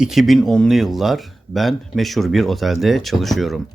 2010'lu yıllar ben meşhur bir otelde çalışıyorum.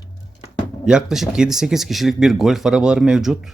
Yaklaşık 7-8 kişilik bir golf arabaları mevcut.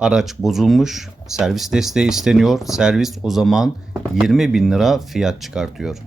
Araç bozulmuş, servis desteği isteniyor. Servis o zaman 20 bin lira fiyat çıkartıyor.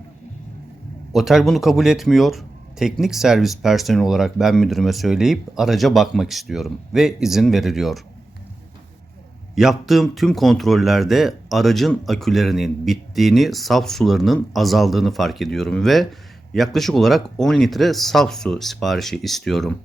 Otel bunu kabul etmiyor. Teknik servis personeli olarak ben müdürüme söyleyip araca bakmak istiyorum ve izin veriliyor. Yaptığım tüm kontrollerde aracın akülerinin bittiğini, saf sularının azaldığını fark ediyorum ve yaklaşık olarak 10 litre saf su siparişi istiyorum.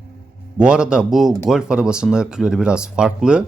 Bu arada bu golf arabasının aküleri biraz farklı.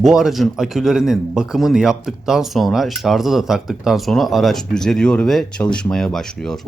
Bu aracın akülerinin bakımını yaptıktan sonra şarjı da taktıktan sonra araç düzeliyor ve çalışmaya başlıyor.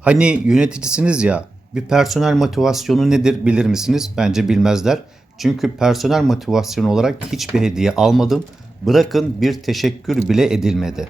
Hani yöneticisiniz ya bir personel motivasyonu nedir bilir misiniz? Bence bilmezler. Çünkü personel motivasyonu olarak hiçbir hediye almadım. Bırakın bir teşekkür bile edilmedi.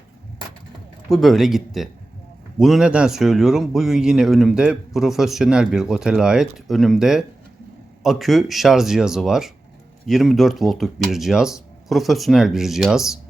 Bu böyle gitti. Bunu neden söylüyorum? Bugün yine önümde profesyonel bir otele ait önümde akü şarj cihazı var. 24 voltluk bir cihaz. Profesyonel bir cihaz.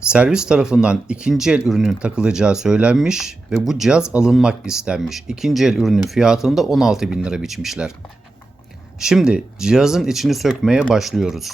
Servis tarafından ikinci el ürünün takılacağı söylenmiş ve bu cihaz alınmak istenmiş. İkinci el ürünün fiyatını da 16 bin lira biçmişler. Şimdi cihazın içini sökmeye başlıyoruz.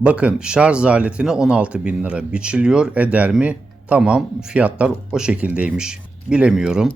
Bakın şarj aletine 16 bin lira biçiliyor eder mi? Tamam fiyatlar o şekildeymiş. Bilemiyorum.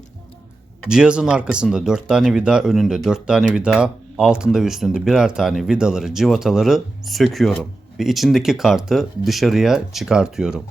Cihazın arkasında 4 tane vida, önünde 4 tane vida, altında ve üstünde birer tane vidaları, civataları söküyorum. Ve içindeki kartı dışarıya çıkartıyorum.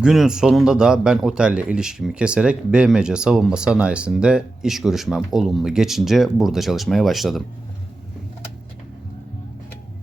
Günün sonunda da ben otelle ilişkimi keserek BMC savunma sanayisinde iş görüşmem olumlu geçince burada çalışmaya başladım.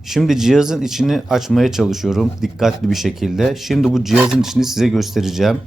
Şimdi cihazın içini açmaya çalışıyorum dikkatli bir şekilde. Şimdi bu cihazın içini size göstereceğim.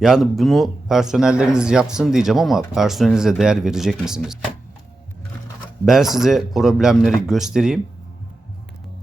Yani bunu personelleriniz yapsın diyeceğim ama personelinize değer verecek misiniz? Ben size problemleri göstereyim.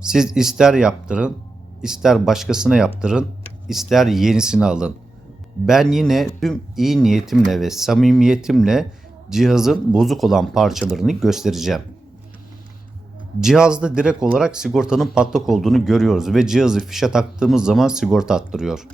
Siz ister yaptırın, ister başkasına yaptırın, ister yenisini alın. Ben yine tüm iyi niyetimle ve samimiyetimle cihazın bozuk olan parçalarını göstereceğim. Cihazda direkt olarak sigortanın patlak olduğunu görüyoruz ve cihazı fişe taktığımız zaman sigorta attırıyor.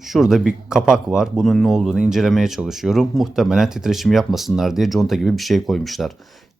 Şurada bir kapak var. Bunun ne olduğunu incelemeye çalışıyorum. Muhtemelen titreşim yapmasınlar diye conta gibi bir şey koymuşlar.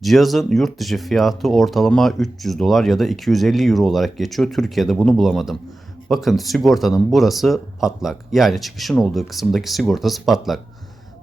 Cihazın yurt dışı fiyatı ortalama 300 dolar ya da 250 euro olarak geçiyor. Türkiye'de bunu bulamadım. Bakın sigortanın burası patlak. Yani çıkışın olduğu kısımdaki sigortası patlak.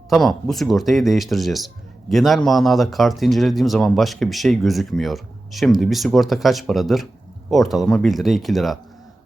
Tamam bu sigortayı değiştireceğiz. Genel manada kartı incelediğim zaman başka bir şey gözükmüyor. Şimdi bir sigorta kaç paradır? Ortalama 1 lira 2 lira.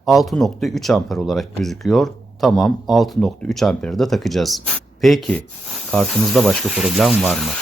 6.3 amper olarak gözüküyor. Tamam 6.3 amperi de takacağız. Peki kartımızda başka problem var mı?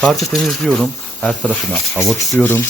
Kartı temizliyorum. Her tarafına hava tutuyorum.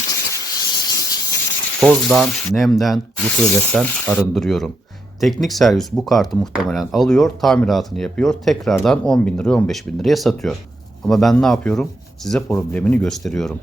Tozdan, nemden, rutubetten arındırıyorum. Teknik servis bu kartı muhtemelen alıyor, tamiratını yapıyor, tekrardan 10 bin liraya 15 bin liraya satıyor. Ama ben ne yapıyorum? Size problemini gösteriyorum.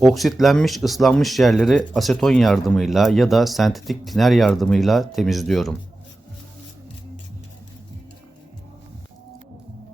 Oksitlenmiş, ıslanmış yerleri aseton yardımıyla ya da sentetik tiner yardımıyla temizliyorum.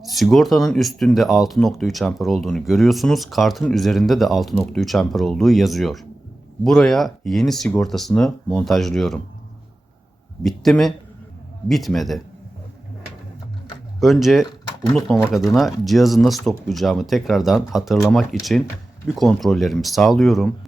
Sigortanın üstünde 6.3 amper olduğunu görüyorsunuz. Kartın üzerinde de 6.3 amper olduğu yazıyor. Buraya yeni sigortasını montajlıyorum. Bitti mi? Bitmedi. Önce unutmamak adına cihazı nasıl toplayacağımı tekrardan hatırlamak için bir kontrollerimi sağlıyorum.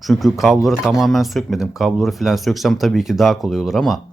Çünkü kabloları tamamen sökmedim. Kabloları falan söksem tabii ki daha kolay olur ama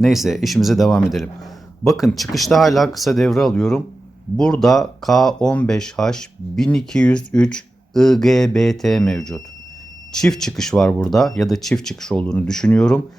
neyse işimize devam edelim. Bakın çıkışta hala kısa devre alıyorum. Burada K15H 1203 IGBT mevcut. Çift çıkış var burada ya da çift çıkış olduğunu düşünüyorum.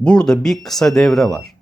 Burada bir kısa devre var.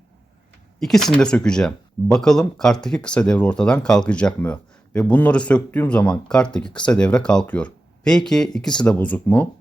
İkisini de sökeceğim. Bakalım karttaki kısa devre ortadan kalkacak mı? Ve bunları söktüğüm zaman karttaki kısa devre kalkıyor. Peki ikisi de bozuk mu?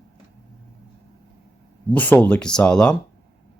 Bu soldaki sağlam.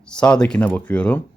Sağdakine bakıyorum.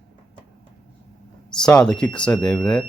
Sağdaki kısa devre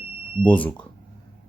bozuk.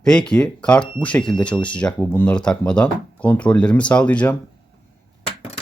Peki kart bu şekilde çalışacak mı bunları takmadan? Kontrollerimi sağlayacağım.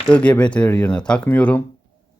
IGBT'leri yerine takmıyorum.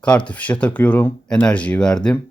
Kartı fişe takıyorum. Enerjiyi verdim.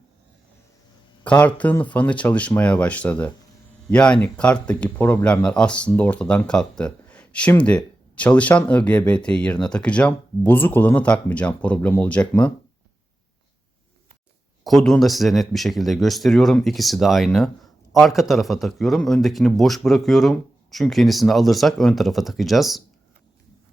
Kartın fanı çalışmaya başladı. Yani karttaki problemler aslında ortadan kalktı. Şimdi çalışan IGBT'yi yerine takacağım. Bozuk olanı takmayacağım. Problem olacak mı? Kodunu da size net bir şekilde gösteriyorum. İkisi de aynı. Arka tarafa takıyorum. Öndekini boş bırakıyorum. Çünkü yenisini alırsak ön tarafa takacağız.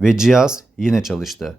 Ve cihaz yine çalıştı.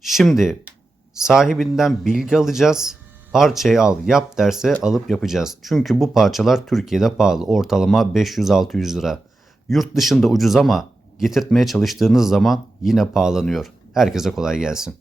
Şimdi sahibinden bilgi alacağız. Parçayı al yap derse alıp yapacağız. Çünkü bu parçalar Türkiye'de pahalı. Ortalama 500-600 lira. Yurt dışında ucuz ama getirtmeye çalıştığınız zaman yine pahalanıyor. Herkese kolay gelsin.